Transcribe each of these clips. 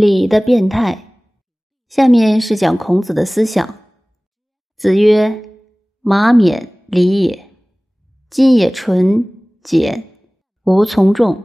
礼的变态。下面是讲孔子的思想。子曰：“马冕礼也。今也纯简，无从众。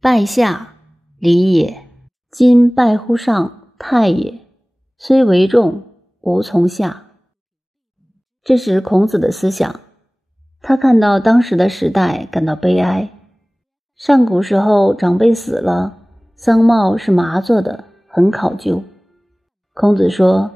拜下礼也。今拜乎上，泰也。虽为众，无从下。”这是孔子的思想。他看到当时的时代，感到悲哀。上古时候，长辈死了。丧帽是麻做的，很考究。孔子说：“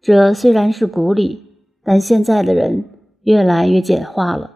这虽然是古礼，但现在的人越来越简化了，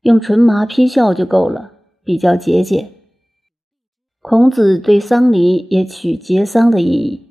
用纯麻披孝就够了，比较节俭。”孔子对丧礼也取节丧的意义，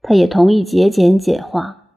他也同意节俭简化。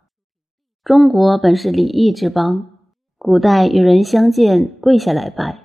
中国本是礼义之邦，古代与人相见跪下来拜，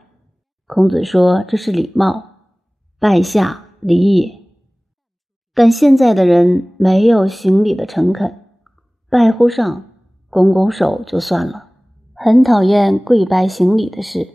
孔子说这是礼貌，拜下。礼也，但现在的人没有行礼的诚恳，拜乎上，拱拱手就算了，很讨厌跪拜行礼的事，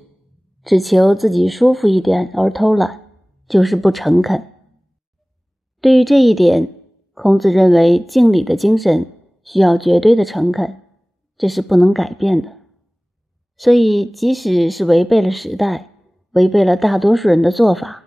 只求自己舒服一点而偷懒，就是不诚恳。对于这一点，孔子认为敬礼的精神需要绝对的诚恳，这是不能改变的。所以，即使是违背了时代，违背了大多数人的做法。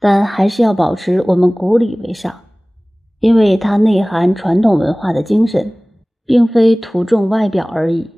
但还是要保持我们古礼为上，因为它内含传统文化的精神，并非图重外表而已。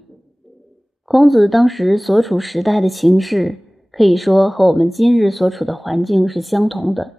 孔子当时所处时代的情势，可以说和我们今日所处的环境是相同的。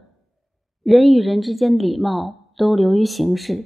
人与人之间的礼貌都流于形式，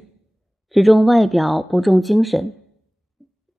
只重外表，不重精神，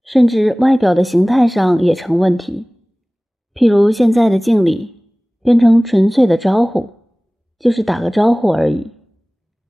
甚至外表的形态上也成问题。譬如现在的敬礼，变成纯粹的招呼。就是打个招呼而已，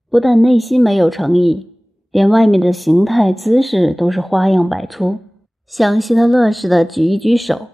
不但内心没有诚意，连外面的形态姿势都是花样百出，像希特勒似的举一举手，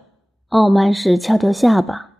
傲慢式翘翘下巴，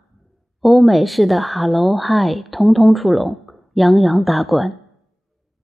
欧美式的 “hello hi” 通通出笼，洋洋大观。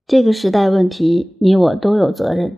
这个时代问题，你我都有责任，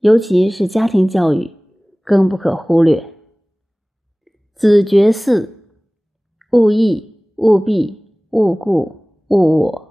尤其是家庭教育，更不可忽略。子爵四：勿义，勿避，勿故。勿我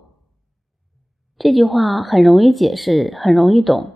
这句话很容易解释，很容易懂。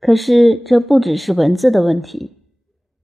可是这不只是文字的问题，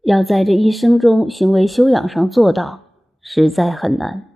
要在这一生中行为修养上做到，实在很难。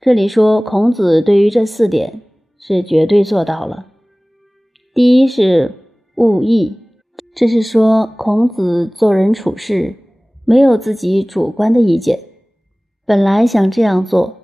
这里说孔子对于这四点是绝对做到了。第一是勿义，这是说孔子做人处事没有自己主观的意见，本来想这样做。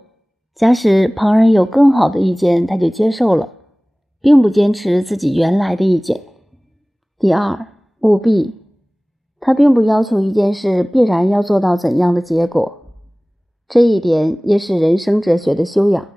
假使旁人有更好的意见，他就接受了，并不坚持自己原来的意见。第二，务必，他并不要求一件事必然要做到怎样的结果，这一点也是人生哲学的修养。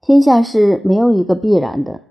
天下事没有一个必然的，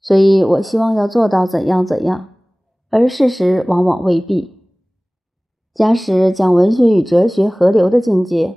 所以我希望要做到怎样怎样，而事实往往未必。假使讲文学与哲学合流的境界。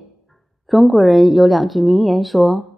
中国人有两句名言说：“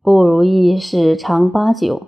不如意事常八九，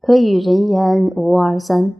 可与人言无二三。”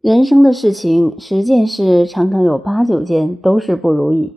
人生的事情十件事，常常有八九件都是不如意，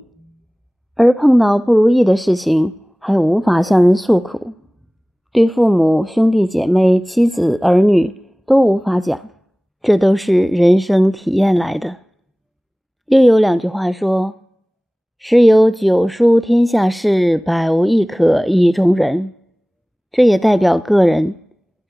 而碰到不如意的事情，还无法向人诉苦，对父母、兄弟姐妹、妻子、儿女都无法讲，这都是人生体验来的。又有两句话说。时有九书天下事，百无一可意中人。这也代表个人，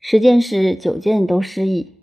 十件事九件都失意，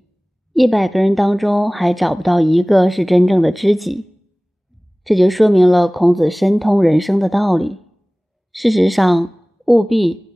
一百个人当中还找不到一个是真正的知己。这就说明了孔子深通人生的道理。事实上，务必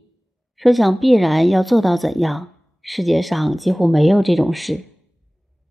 说想必然要做到怎样，世界上几乎没有这种事。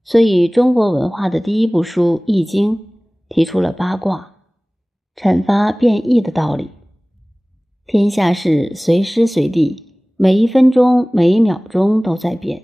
所以，中国文化的第一部书《易经》提出了八卦。阐发变异的道理。天下事随时随地，每一分钟、每一秒钟都在变。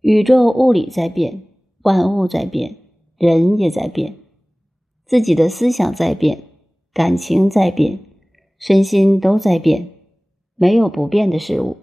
宇宙物理在变，万物在变，人也在变。自己的思想在变，感情在变，身心都在变，没有不变的事物。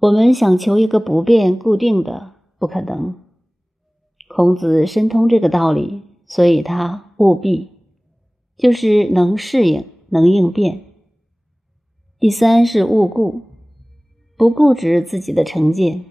我们想求一个不变、固定的，不可能。孔子深通这个道理，所以他务必。就是能适应，能应变。第三是勿固，不固执自己的成见，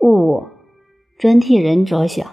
勿我，专替人着想，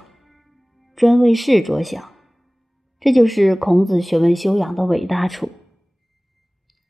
专为事着想，这就是孔子学问修养的伟大处。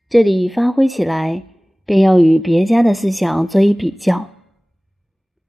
这里发挥起来，便要与别家的思想做一比较。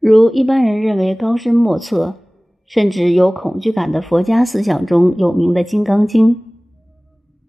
如一般人认为高深莫测，甚至有恐惧感的佛家思想中有名的《金刚经》，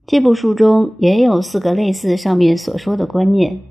这部书中也有四个类似上面所说的观念。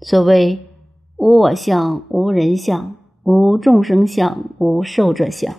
所谓“无我相、无人相、无众生相、无寿者相”。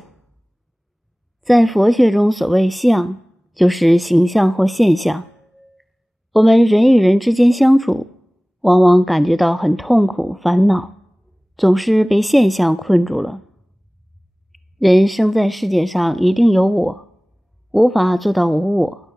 在佛学中，所谓相，就是形象或现象。我们人与人之间相处，往往感觉到很痛苦、烦恼。总是被现象困住了。人生在世界上，一定有我，无法做到无我。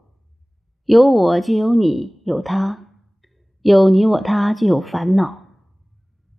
有我就有你，有他，有你我他就有烦恼。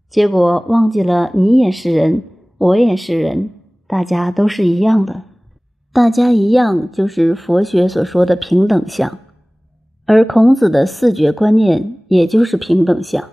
结果忘记了你也是人，我也是人，大家都是一样的。大家一样，就是佛学所说的平等相，而孔子的四觉观念，也就是平等相。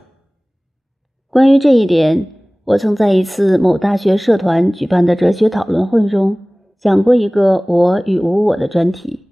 关于这一点。我曾在一次某大学社团举办的哲学讨论会中讲过一个“我与无我”的专题。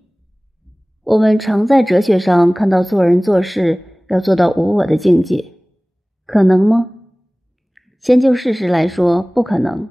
我们常在哲学上看到做人做事要做到无我的境界，可能吗？先就事实来说，不可能。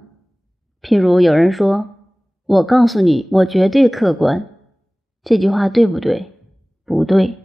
譬如有人说：“我告诉你，我绝对客观。”这句话对不对？不对，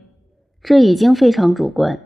这已经非常主观，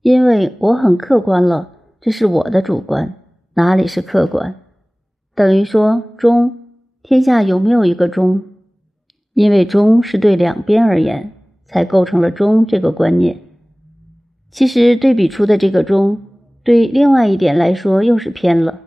因为我很客观了，这是我的主观。哪里是客观？等于说中，天下有没有一个中？因为中是对两边而言，才构成了中这个观念。其实对比出的这个中，对另外一点来说又是偏了，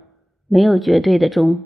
没有绝对的中。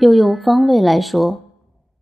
又用方位来说，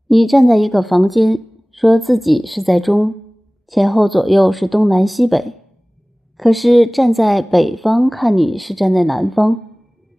你站在一个房间，说自己是在中，前后左右是东南西北，可是站在北方看你是站在南方。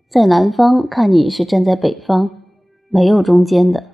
在南方看你是站在北方，没有中间的，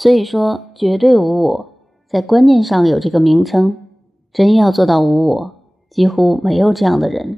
所以说绝对无我，在观念上有这个名称。真要做到无我，几乎没有这样的人。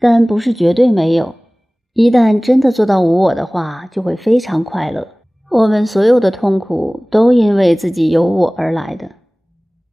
但不是绝对没有，一旦真的做到无我的话，就会非常快乐。我们所有的痛苦都因为自己有我而来的。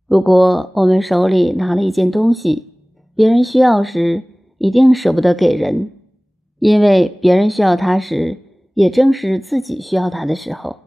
如果我们手里拿了一件东西，别人需要时，一定舍不得给人。因为别人需要它时，也正是自己需要它的时候。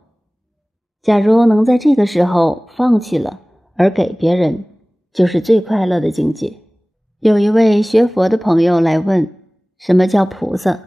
假如能在这个时候放弃了而给别人，就是最快乐的境界。有一位学佛的朋友来问：“什么叫菩萨？”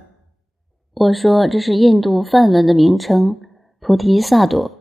我说：“这是印度梵文的名称，菩提萨埵，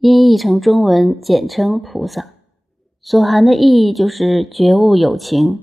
音译成中文简称菩萨，所含的意义就是觉悟有情，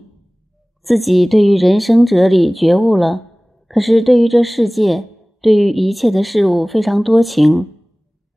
自己对于人生哲理觉悟了。”可是，对于这世界，对于一切的事物非常多情，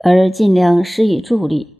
而尽量施以助力。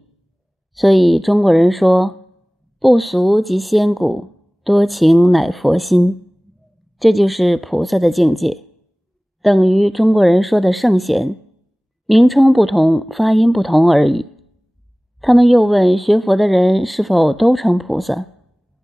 所以中国人说：“不俗即仙骨，多情乃佛心。”这就是菩萨的境界，等于中国人说的圣贤。名称不同，发音不同而已。他们又问学佛的人是否都成菩萨？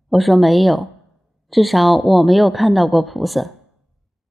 我说没有，至少我没有看到过菩萨。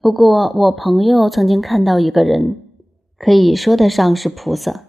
不过，我朋友曾经看到一个人，可以说得上是菩萨。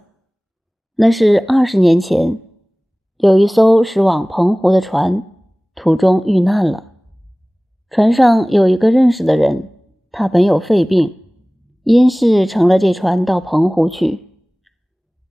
那是二十年前，有一艘驶往澎湖的船，途中遇难了。船上有一个认识的人，他本有肺病，因事乘了这船到澎湖去。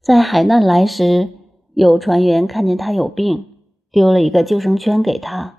在海难来时，有船员看见他有病，丢了一个救生圈给他，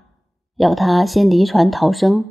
要他先离船逃生。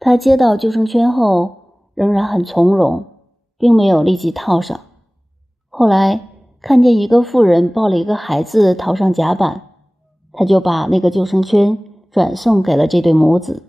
他接到救生圈后，仍然很从容，并没有立即套上。后来看见一个妇人抱了一个孩子逃上甲板，他就把那个救生圈转送给了这对母子。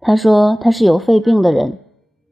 他说他是有肺病的人，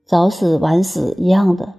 早死晚死一样的。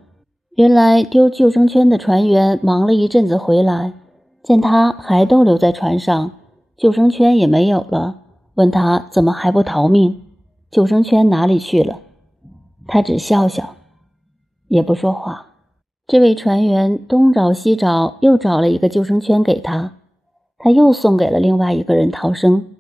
原来丢救生圈的船员忙了一阵子回来，见他还逗留在船上，救生圈也没有了，问他怎么还不逃命。救生圈哪里去了？他只笑笑，也不说话。这位船员东找西找，又找了一个救生圈给他，他又送给了另外一个人逃生。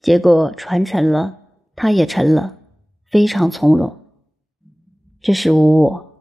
结果船沉了，他也沉了。非常从容。这是无我，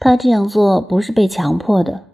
他这样做不是被强迫的，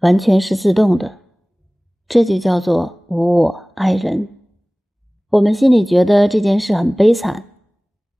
完全是自动的。这就叫做无我爱人。我们心里觉得这件事很悲惨，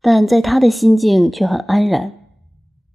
但在他的心境却很安然。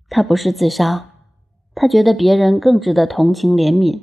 他不是自杀，他觉得别人更值得同情怜悯。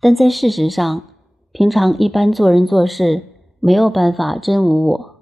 但在事实上，平常一般做人做事没有办法真无我。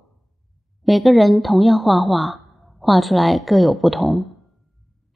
每个人同样画画，画出来各有不同。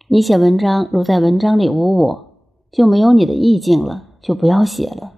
你写文章，如在文章里无我，就没有你的意境了，就不要写了。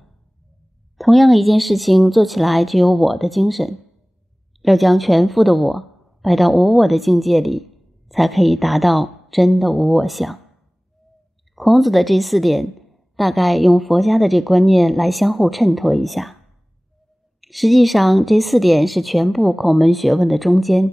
同样一件事情做起来就有我的精神，要将全副的我摆到无我的境界里，才可以达到真的无我相。孔子的这四点，大概用佛家的这观念来相互衬托一下。实际上，这四点是全部孔门学问的中间，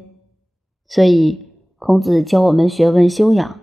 所以孔子教我们学问修养，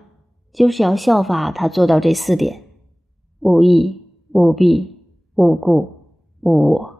就是要效法他做到这四点：无义、无弊、无故。我。